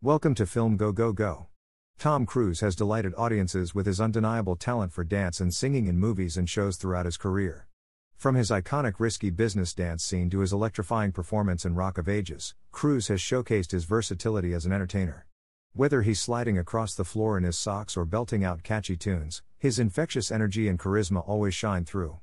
Welcome to Film Go Go Go. Tom Cruise has delighted audiences with his undeniable talent for dance and singing in movies and shows throughout his career. From his iconic risky business dance scene to his electrifying performance in Rock of Ages, Cruise has showcased his versatility as an entertainer. Whether he's sliding across the floor in his socks or belting out catchy tunes, his infectious energy and charisma always shine through.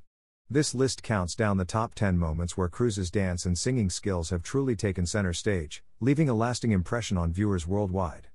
This list counts down the top 10 moments where Cruise's dance and singing skills have truly taken center stage, leaving a lasting impression on viewers worldwide.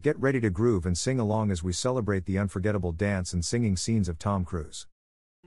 Get ready to groove and sing along as we celebrate the unforgettable dance and singing scenes of Tom Cruise.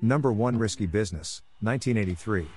Number 1 Risky Business, 1983.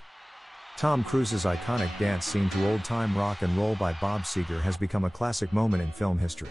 Tom Cruise's iconic dance scene to old time rock and roll by Bob Seger has become a classic moment in film history.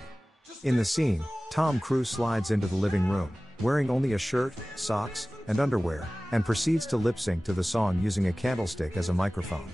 In the scene, Tom Cruise slides into the living room, wearing only a shirt, socks, and underwear, and proceeds to lip sync to the song using a candlestick as a microphone.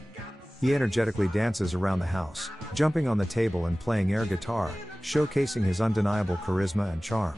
He energetically dances around the house, jumping on the table and playing air guitar, showcasing his undeniable charisma and charm.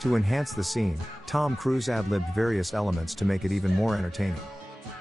To enhance the scene, Tom Cruise ad libbed various elements to make it even more entertaining.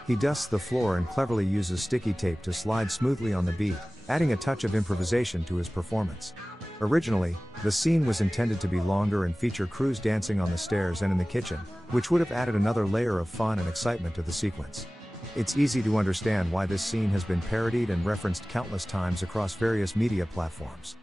He dusts the floor and cleverly uses sticky tape to slide smoothly on the beat, adding a touch of improvisation to his performance. Originally, the scene was intended to be longer and feature Cruise dancing on the stairs and in the kitchen, which would have added another layer of fun and excitement to the sequence. It's easy to understand why this scene has been parodied and referenced countless times across various media platforms.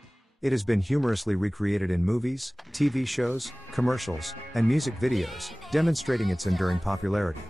It has been humorously recreated in movies, TV shows, commercials, and music videos, demonstrating its enduring popularity.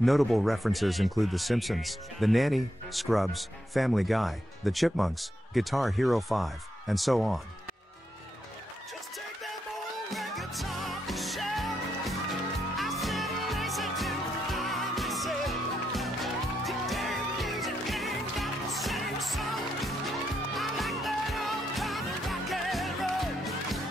Notable references include The Simpsons, The Nanny, Scrubs, Family Guy, The Chipmunks, Guitar Hero 5, and so on.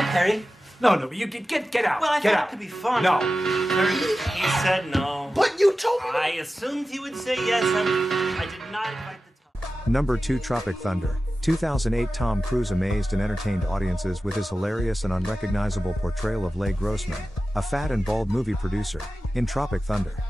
Hi, Perry. No, no, you get get get out. Well, I get thought out. it could be fun. No. Perry, he said no. But you told me. I assumed he would say yes. I'm, I did not invite the top. Number 2 Tropic Thunder. 2008 Tom Cruise amazed and entertained audiences with his hilarious and unrecognizable portrayal of Leigh Grossman, a fat and bald movie producer, in Tropic Thunder.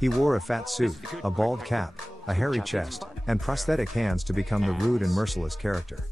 He wore a fat suit, a bald cap, a hairy chest, and prosthetic hands to become the rude and merciless character.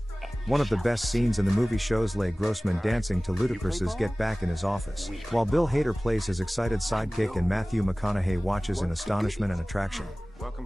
One of the best scenes in the movie shows Leigh Grossman dancing to Ludacris's Get Back in his office, while Bill Hader plays his excited sidekick and Matthew McConaughey watches in astonishment and attraction.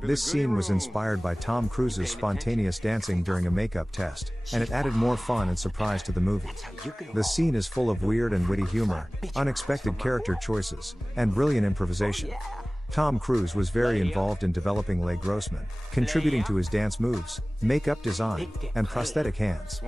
This scene was inspired by Tom Cruise's spontaneous dancing during a makeup test, and it added more fun and surprise to the movie. The scene is full of weird and witty humor, unexpected character choices, and brilliant improvisation. Tom Cruise was very involved in developing Leigh Grossman, contributing to his dance moves, makeup design, and prosthetic hands.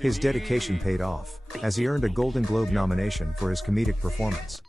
His dedication paid off, as he earned a Golden Globe nomination for his comedic performance.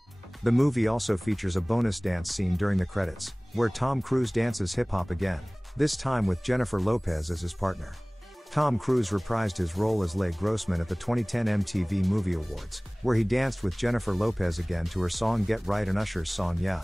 The movie also features a bonus dance scene during the credits, where Tom Cruise dances hip hop again, this time with Jennifer Lopez as his partner. Tom Cruise reprised his role as Leigh Grossman at the 2010 MTV Movie Awards, where he danced with Jennifer Lopez again to her song Get Right and Usher's song Yeah.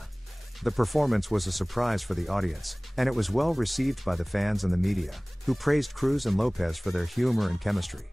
The performance was a surprise for the audience, and it was well received by the fans and the media, who praised Cruise and Lopez for their humor and chemistry.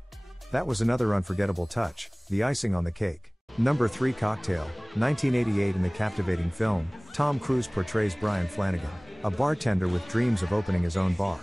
That was another unforgettable touch, the icing on the cake. Number 3 Cocktail, 1988 In the captivating film, Tom Cruise portrays Brian Flanagan, a bartender with dreams of opening his own bar.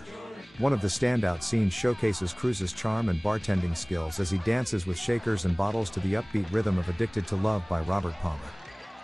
One of the standout scenes showcases Cruise's charm and bartending skills as he dances with shakers and bottles to the upbeat rhythm of Addicted to Love by Robert Palmer.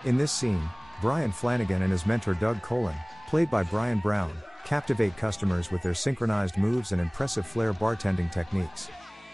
In this scene, Brian Flanagan and his mentor Doug Coughlin, played by Bryan Brown, captivate customers with their synchronized moves and impressive flair bartending techniques.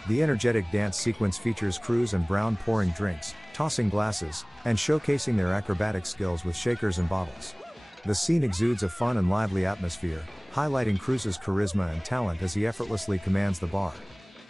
The energetic dance sequence features Cruise and Brown pouring drinks, tossing glasses, and showcasing their acrobatic skills with shakers and bottles. The scene exudes a fun and lively atmosphere, highlighting Cruise's charisma and talent as he effortlessly commands the bar.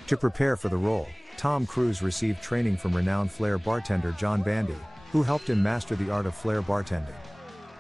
To prepare for the role, Tom Cruise received training from renowned flair bartender John Bandy, who helped him master the art of flair bartending.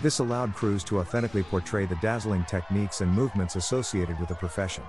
This allowed Cruise to authentically portray the dazzling techniques and movements associated with the profession.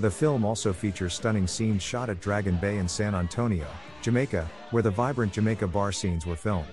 The film also features stunning scenes shot at Dragon Bay in San Antonio, Jamaica, where the vibrant Jamaica bar scenes were filmed.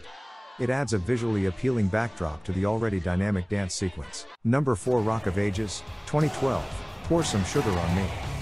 It adds a visually appealing backdrop to the already dynamic dance sequence. Number 4 Rock of Ages, 2012, Pour Some Sugar on Me.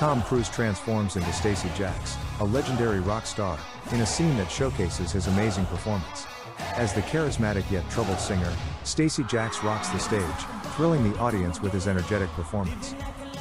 Tom Cruise transforms into Stacee Jaxx, a legendary rock star, in a scene that showcases his amazing performance. As the charismatic yet troubled singer, Stacee Jaxx rocks the stage, thrilling the audience with his energetic performance.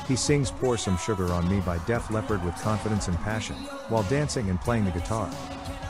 He sings Pour Some Sugar on Me by Def Leppard with confidence and passion, while dancing and playing the guitar.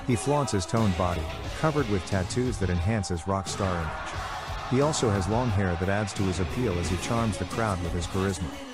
He flaunts his toned body, covered with tattoos that enhance his rock star image. He also has long hair that adds to his appeal as he charms the crowd with his charisma.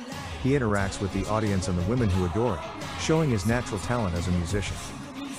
He interacts with the audience and the women who adore him, showing his natural talent as a musician.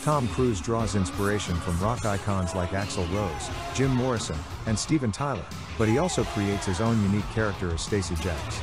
Tom Cruise draws inspiration from rock icons like Axl Rose, Jim Morrison, and Steven Tyler, but he also creates his own unique character as Stacee Jaxx.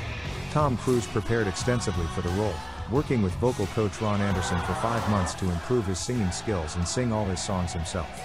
Tom Cruise prepared extensively for the role, working with vocal coach Ron Anderson for five months to improve his singing skills and sing all his songs himself.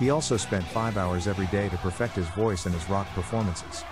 He also spent five hours every day to perfect his voice and his rock performances.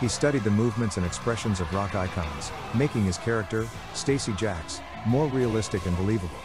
He studied the movements and expressions of rock icons, making his character, Stacee Jaxx, more realistic and believable.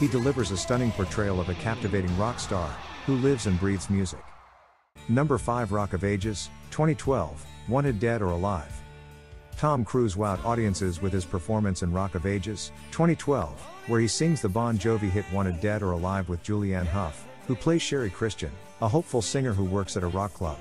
He delivers a stunning portrayal of a captivating rock star who lives and breathes music. Number 5 Rock of Ages, 2012, Wanted Dead or Alive. Tom Cruise wowed audiences with his performance in Rock of Ages, 2012, where he sings the Bon Jovi hit Wanted Dead or Alive with Julianne Hough, who plays Sherrie Christian, a hopeful singer who works at a rock club.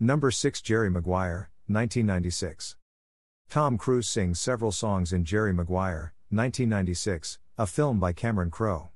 Number 6 Jerry Maguire, 1996. Tom Cruise sings several songs in Jerry Maguire, 1996, a film by Cameron Crowe.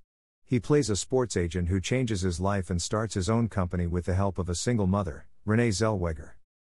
He plays a sports agent who changes his life and starts his own company with the help of a single mother, Renee Zellweger.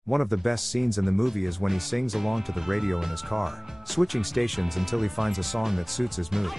One of the best scenes in the movie is when he sings along to the radio in his car, switching stations until he finds a song that suits his mood.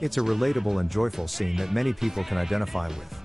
It's a relatable and joyful scene that many people can identify with.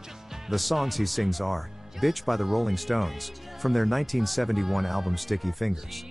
The songs he sings are Bitch by the Rolling Stones, from their 1971 album Sticky Fingers.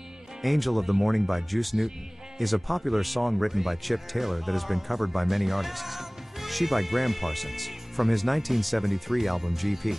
Angel of the Morning by Juice Newton is a popular song written by Chip Taylor that has been covered by many artists. She by Graham Parsons, from his 1973 album GP.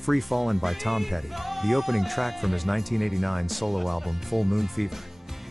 Free Fallin' by Tom Petty, the opening track from his 1989 solo album Full Moon Fever.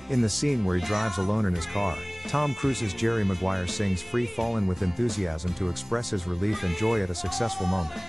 In the scene where he drives alone in his car, Tom Cruise's Jerry Maguire sings Free Fallin' with enthusiasm to express his relief and joy at a successful moment.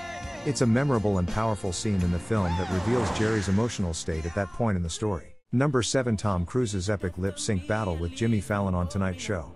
It's a memorable and powerful scene in the film that reveals Jerry's emotional state at that point in the story. Number 7 Tom Cruise's epic lip sync battle with Jimmy Fallon on Tonight Show.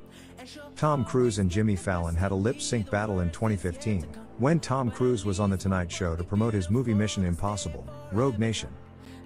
Tom Cruise and Jimmy Fallon had a lip sync battle in 2015, when Tom Cruise was on The Tonight Show to promote his movie Mission Impossible, Rogue Nation.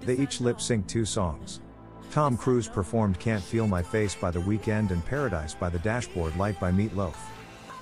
They each lip synced two songs. Tom Cruise performed Can't Feel My Face by The Weeknd and Paradise by the Dashboard Light by Meat Loaf.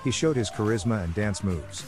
He showed his charisma and dance moves.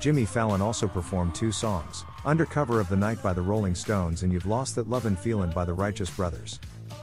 Jimmy Fallon also performed two songs, Undercover of the Night by the Rolling Stones and You've Lost That Lovin' Feelin' by the Righteous Brothers.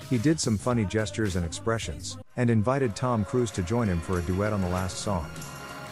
He did some funny gestures and expressions, and invited Tom Cruise to join him for a duet on the last song.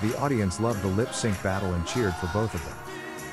The audience loved the lip sync battle and cheered for both of them.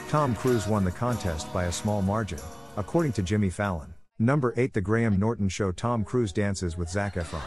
Tom Cruise won the contest by a small margin, according to Jimmy Fallon. Number 8 The Graham Norton Show Tom Cruise dances with Zac Efron.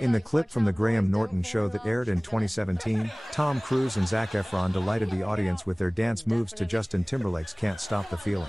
In the clip from the Graham Norton show that aired in 2017, Tom Cruise and Zac Efron delighted the audience with their dance moves to Justin Timberlake's Can't Stop the Feeling.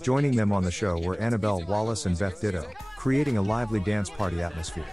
Joining them on the show were Annabelle Wallis and Beth Ditto, creating a lively dance party atmosphere.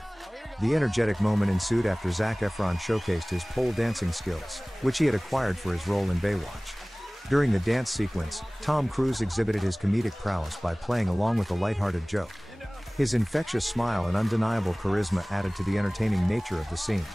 The energetic moment ensued after Zac Efron showcased his pole dancing skills, which he had acquired for his role in Baywatch. During the dance sequence, Tom Cruise exhibited his comedic prowess by playing along with a lighthearted joke. His infectious smile and undeniable charisma added to the entertaining nature of the scene.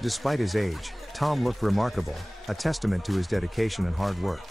Despite his age, Tom looked remarkable, a testament to his dedication and hard work.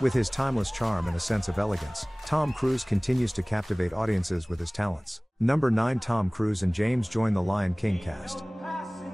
With his timeless charm and a sense of elegance, Tom Cruise continues to captivate audiences with his talents. Number 9 Tom Cruise and James join the Lion King cast.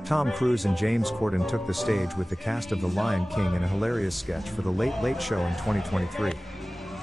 Tom Cruise and James Corden took the stage with the cast of The Lion King in a hilarious sketch for The Late Late Show in 2023.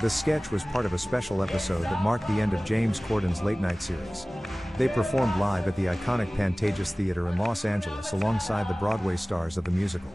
The sketch was part of a special episode that marked the end of James Corden's late night series. They performed live at the iconic Pantages Theater in Los Angeles alongside the Broadway stars of the musical.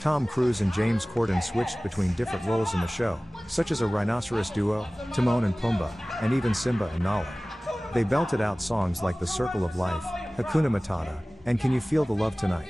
Tom Cruise and James Corden switched between different roles in the show, such as a rhinoceros duo, Timon and Pumbaa, and even Simba and Nala. They belted out songs like The Circle of Life, Hakuna Matata, and Can You Feel the Love Tonight?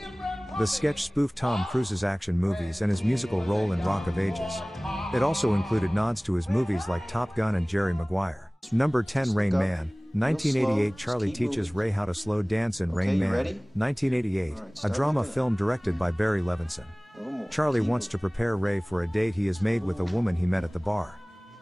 The sketch spoofed Tom Cruise's action movies and his musical role in Rock of Ages. It also included nods to his movies like Top Gun and Jerry Maguire. Number 10 Rain Man, 1988 Charlie teaches Ray how to slow dance in Rain Man, 1988, Alright, a drama film directed by Barry Levinson. Charlie wants to prepare Ray for a date he has made with a woman he met at the bar.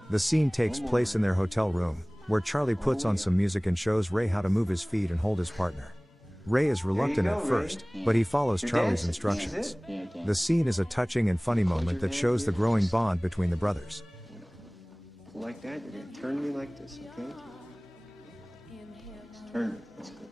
The scene takes place in their hotel room, where Charlie puts on some music and shows Ray how to move his feet and hold his partner. Ray is reluctant go, at Ray. first, but he follows You're Charlie's dancing. Instructions. The scene is a touching and funny moment that shows the growing bond between the brothers. Like that, you're gonna turn me like this, okay? Turn me. That's good.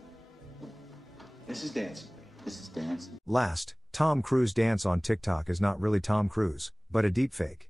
This is dancing. This is dancing. Last, Tom Cruise dance on TikTok is not really Tom Cruise, but a deepfake.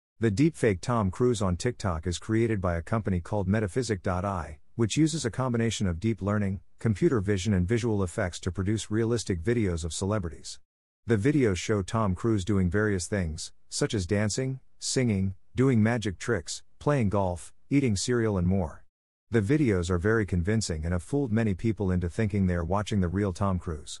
The deepfake Tom Cruise on TikTok is created by a company called Metaphysic.ai, which uses a combination of deep learning, computer vision, and visual effects to produce realistic videos of celebrities. The videos show Tom Cruise doing various things, such as dancing, singing, doing magic tricks, playing golf, eating cereal, and more. The videos are very convincing and have fooled many people into thinking they are watching the real Tom Cruise.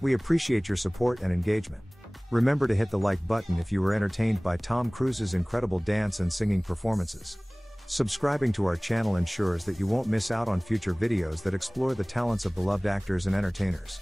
We appreciate your support and engagement. Remember to hit the like button if you were entertained by Tom Cruise's incredible dance and singing performances. Subscribing to our channel ensures that you won't miss out on future videos that explore the talents of beloved actors and entertainers.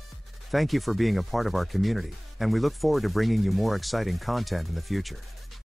Thank you for being a part of our community, and we look forward to bringing you more exciting content in the future.